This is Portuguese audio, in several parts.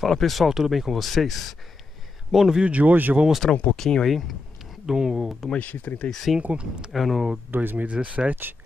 Fala pessoal, tudo bem com vocês? Bom, no vídeo de hoje eu vou mostrar um pouquinho aí do, do uma X35 ano 2017.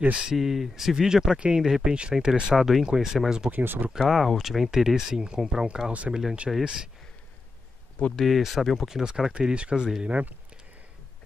Esse, esse vídeo é para quem de repente está interessado em conhecer mais um pouquinho sobre o carro, tiver interesse em comprar um carro semelhante a esse, poder saber um pouquinho das características dele, né?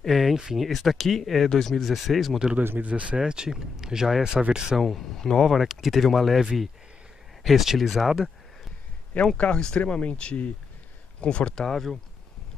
É, enfim, esse daqui é 2016, modelo 2017, já é essa versão nova, né, que teve uma leve reestilizada. É um carro extremamente confortável,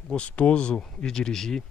gostoso de dirigir.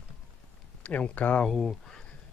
É um carro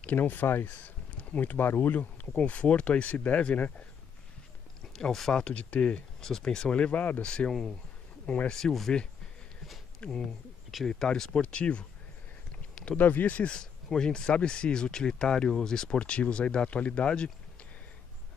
que não faz muito barulho. O conforto aí se deve, né, ao fato de ter suspensão elevada, ser um, um SUV, um utilitário esportivo. Todavia, esses, como a gente sabe, esses utilitários esportivos aí da atualidade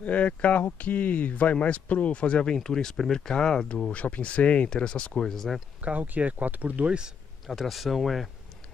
é carro que vai mais para fazer aventura em supermercado, shopping center, essas coisas, né? Carro que é 4x2, a tração é,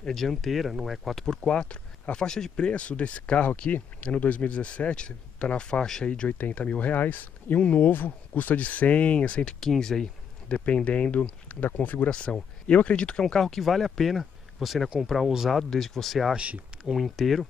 é dianteira, não é 4x4. A faixa de preço desse carro aqui é no 2017, está na faixa aí de 80 mil reais. E um novo custa de 100 a 115 aí, dependendo da configuração. Eu acredito que é um carro que vale a pena você ainda comprar um usado, desde que você ache um inteiro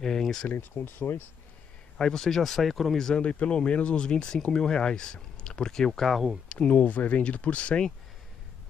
é, em excelentes condições aí você já sai economizando aí pelo menos uns 25 mil reais. Porque o carro novo é vendido por 100,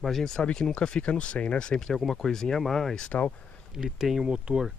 mas a gente sabe que nunca fica no 100, né? Sempre tem alguma coisinha a mais tal. Ele tem o motor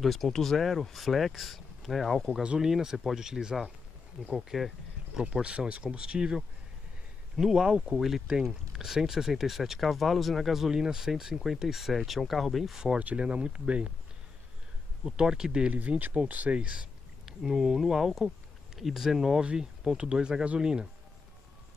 2.0, flex, né? álcool, gasolina, você pode utilizar em qualquer proporção esse combustível. No álcool ele tem 167 cavalos e na gasolina 157. É um carro bem forte, ele anda muito bem. O torque dele 20.6 no, no álcool e 19,2 na gasolina.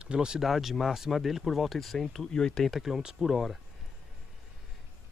Velocidade máxima dele por volta de 180 km por hora.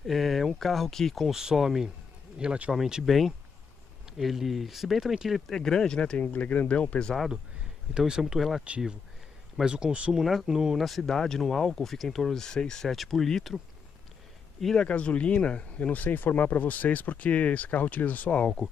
É um carro que consome relativamente bem. Ele, se bem também que ele é grande, né? Tem, ele é grandão, pesado, então isso é muito relativo. Mas o consumo na, no, na cidade, no álcool, fica em torno de 6, 7 por litro. E da gasolina, eu não sei informar para vocês porque esse carro utiliza só álcool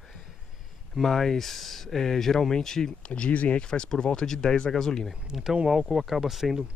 mas é, geralmente dizem aí que faz por volta de 10 da gasolina. Então o álcool acaba sendo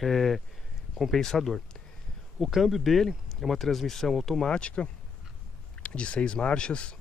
é, compensador. O câmbio dele é uma transmissão automática de seis marchas,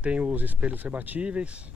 tem os espelhos rebatíveis,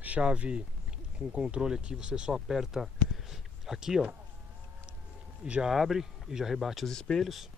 chave com controle aqui, você só aperta aqui ó, e já abre e já rebate os espelhos.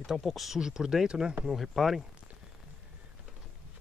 E tá um pouco sujo por dentro, né? Não reparem,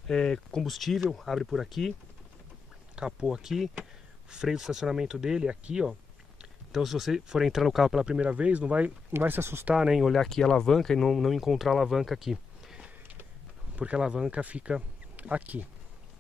é, combustível, abre por aqui, capô aqui, freio de estacionamento dele é aqui, ó. Então se você for entrar no carro pela primeira vez, não vai, não vai se assustar né, em olhar aqui a alavanca e não, não encontrar a alavanca aqui. Porque a alavanca fica aqui,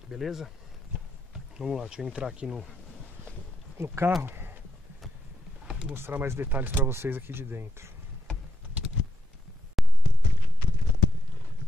beleza? Vamos lá, deixa eu entrar aqui no, no carro mostrar mais detalhes para vocês aqui de dentro.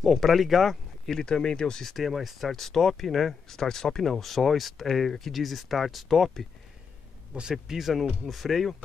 Bom, para ligar ele também tem o sistema start-stop, né? Start-stop não, só é, aqui diz start-stop. Você pisa no, no, freio,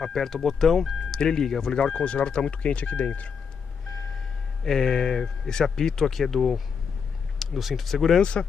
aperta o botão, ele liga. Vou ligar o condicionado, está muito quente aqui dentro. É, esse apito aqui é do, do cinto de segurança.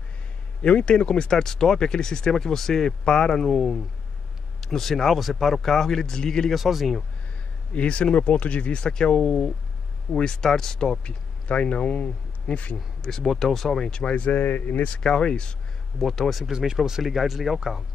Eu entendo como start-stop aquele sistema que você para no, no sinal, você para o carro e ele desliga e liga sozinho. Esse, no meu ponto de vista, que é o, o start-stop, tá? E não enfim, esse botão somente, mas é nesse carro é isso. O botão é simplesmente para você ligar e desligar o carro.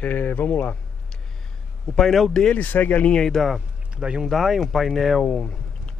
É, vamos lá. O painel dele segue a linha aí da, da Hyundai, um painel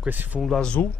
com esse fundo azul.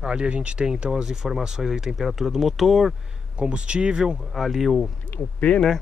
Ali a gente tem então as informações aí, temperatura do motor, combustível, ali o, o P, né?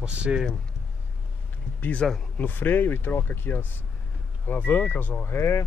Você pisa no freio e troca aqui as alavancas, ó, ré.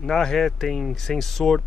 Na ré tem sensor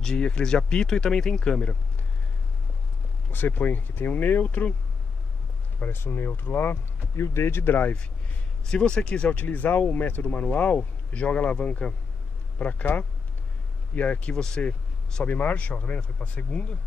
de aqueles de apito e também tem câmera. Você põe aqui tem um neutro, aparece um neutro lá, e o D de drive. Se você quiser utilizar o método manual, joga a alavanca para cá e aqui você sobe marcha, ó, tá vendo? Foi para segunda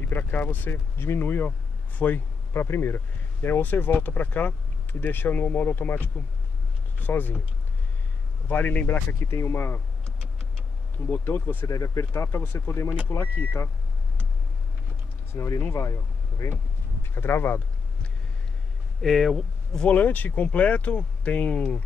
e para cá você diminui, ó, foi para primeira. E aí você volta para cá e deixa no modo automático sozinho. Vale lembrar que aqui tem uma um botão que você deve apertar para você poder manipular aqui, tá? Senão ele não vai, ó. Tá vendo? Fica travado. É, volante completo, tem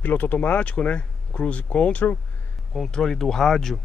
piloto automático, né? Cruise control, controle do rádio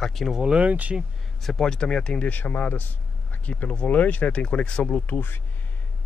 aqui no volante. Você pode também atender chamadas aqui pelo volante, né? Tem conexão Bluetooth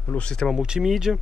pelo sistema multimídia.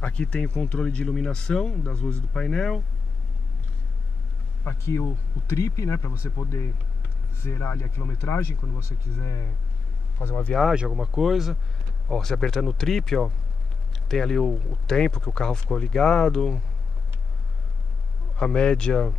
Aqui tem o controle de iluminação das luzes do painel. Aqui o, o trip, né, para você poder zerar ali a quilometragem quando você quiser fazer uma viagem, alguma coisa. Ó, se apertando o trip, ó, tem ali o, o tempo que o carro ficou ligado, a média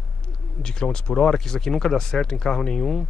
de quilômetros por hora, que isso aqui nunca dá certo em carro nenhum.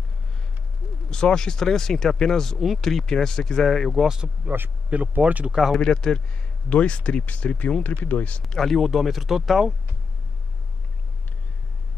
Só acho estranho assim ter apenas um trip, né? Se você quiser, eu gosto, eu acho pelo porte do carro deveria ter dois trips, trip 1, trip 2. Ali o odômetro total.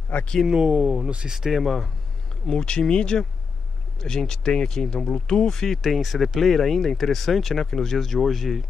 Aqui no, no sistema multimídia, a gente tem aqui então Bluetooth, tem CD player ainda, interessante, né? Porque nos dias de hoje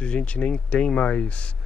a gente nem tem mais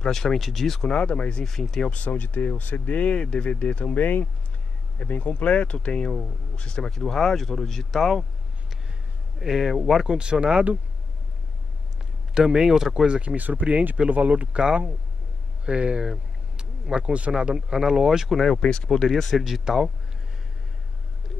praticamente disco, nada, mas enfim, tem a opção de ter o CD, DVD também. É bem completo, tem o, o sistema aqui do rádio, todo digital. É, o ar condicionado também outra coisa que me surpreende pelo valor do carro é um ar condicionado analógico, né? Eu penso que poderia ser digital.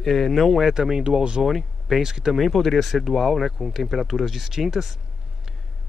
É, não é também dual zone, penso que também poderia ser dual, né? Com temperaturas distintas.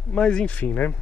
Mas enfim, né?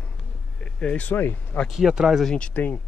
É isso aí. Aqui atrás a gente tem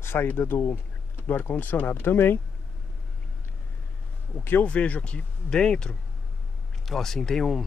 saída do, do ar-condicionado também. O que eu vejo aqui dentro, ó, assim, tem um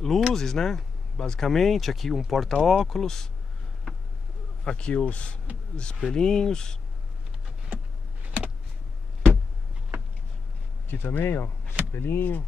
luzes, né? Basicamente, aqui um porta-óculos. Aqui os espelhinhos. Aqui também, ó, espelhinho.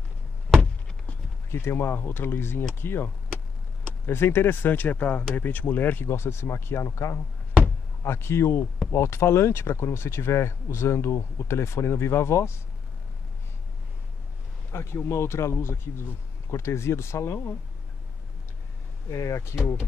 Aqui tem uma outra luzinha aqui, ó. Esse é interessante, né, para de repente mulher que gosta de se maquiar no carro. Aqui o, o alto-falante para quando você estiver usando o telefone no viva voz. Aqui uma outra luz aqui do cortesia do salão, É, aqui o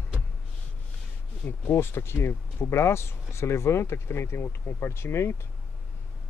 encosto aqui pro braço, você levanta, aqui também tem outro compartimento.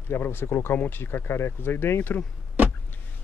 Dá para você colocar um monte de cacarecos aí dentro.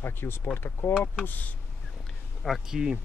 Aqui os porta-copos. Aqui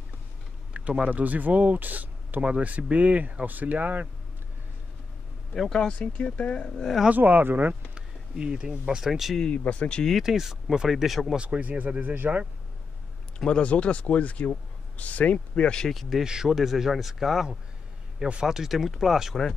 tomada 12 volts, tomada USB, auxiliar. É um carro assim que até é razoável, né? E tem bastante, bastante itens, como eu falei, deixa algumas coisinhas a desejar. Uma das outras coisas que eu sempre achei que deixou a desejar nesse carro é o fato de ter muito plástico, né?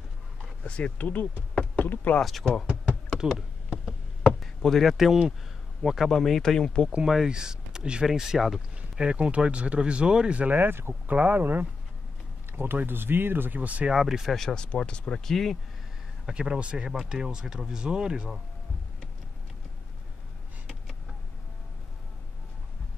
Assim, é tudo, tudo plástico, ó, tudo. Poderia ter um, um acabamento aí um pouco mais diferenciado é, controle dos retrovisores, elétrico, claro, né? Controle dos vidros, aqui você abre e fecha as portas por aqui. Aqui para você rebater os retrovisores, ó.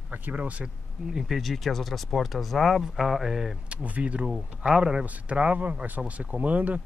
Aqui para você impedir que as outras portas abram, é, o vidro abra, né? Você trava, aí só você comanda.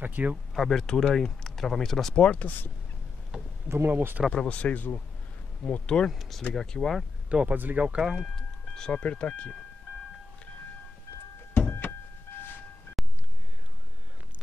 Aqui a abertura e travamento das portas. Vamos lá mostrar para vocês o motor. Desligar aqui o ar. Então, para desligar o carro, só apertar aqui.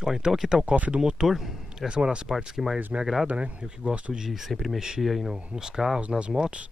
Ó, então aqui está o cofre do motor. Essa é uma das partes que mais me agrada, né? Eu que gosto de sempre mexer aí no, nos carros, nas motos.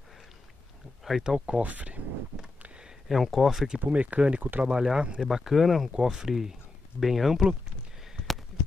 Aí está o cofre. É um cofre que para o mecânico trabalhar é bacana, um cofre bem amplo.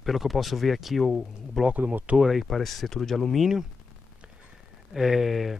Pelo que eu posso ver aqui, o, o bloco do motor aí parece ser tudo de alumínio. É,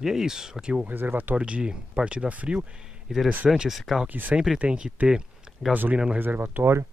e é isso, aqui o reservatório de partida frio. Interessante, esse carro aqui sempre tem que ter gasolina no reservatório,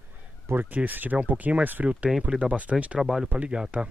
porque se tiver um pouquinho mais frio o tempo, ele dá bastante trabalho para ligar, tá?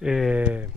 É,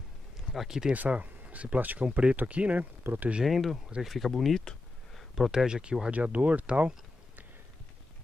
aqui tem essa, esse plasticão preto aqui, né? Protegendo, até que fica bonito. Protege aqui o radiador tal.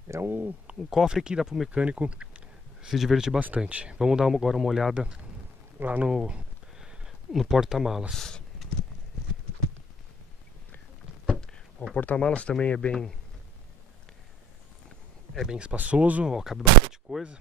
É um, um cofre que dá para o mecânico se divertir bastante. Vamos dar agora uma olhada lá no no porta-malas. O porta-malas também é bem é bem espaçoso, ó, cabe bastante coisa.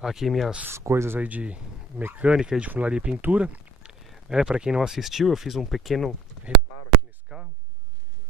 Aqui minhas coisas aí de mecânica, de funilaria e pintura. É, para quem não assistiu, eu fiz um pequeno reparo aqui nesse carro,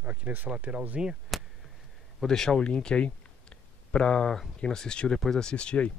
aqui nessa lateralzinha. Vou deixar o link aí para quem não assistiu depois assistir aí.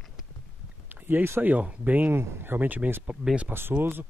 E é isso aí, ó, bem, realmente bem, bem espaçoso.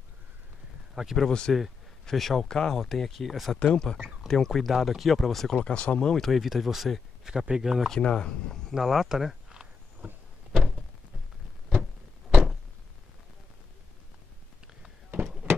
Aqui para você fechar o carro, ó, tem aqui essa tampa, tem um cuidado aqui ó para você colocar sua mão, então evita de você ficar pegando aqui na, na lata, né?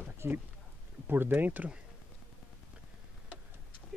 Aqui por dentro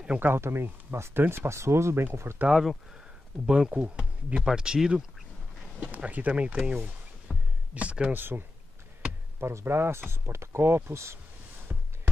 é um carro também bastante espaçoso, bem confortável, o banco bipartido. Aqui também tem o descanso para os braços, porta-copos,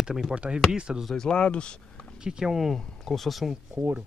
também porta-revista dos dois lados. O que, que é um. como se fosse um couro,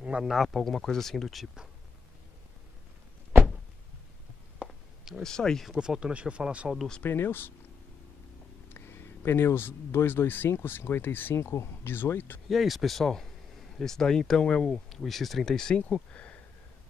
uma napa, alguma coisa assim do tipo. É isso aí, ficou faltando acho que eu falar só dos pneus. Pneus 225, 55, 18. E é isso, pessoal. Esse daí então é o, o X35,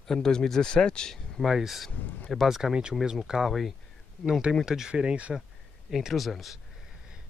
ano 2017, mas é basicamente o mesmo carro aí. Não tem muita diferença entre os anos.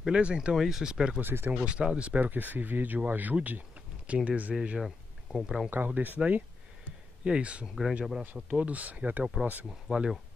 Beleza? Então é isso. Espero que vocês tenham gostado. Espero que esse vídeo ajude quem deseja comprar um carro desse daí. E é isso. Um grande abraço a todos e até o próximo. Valeu!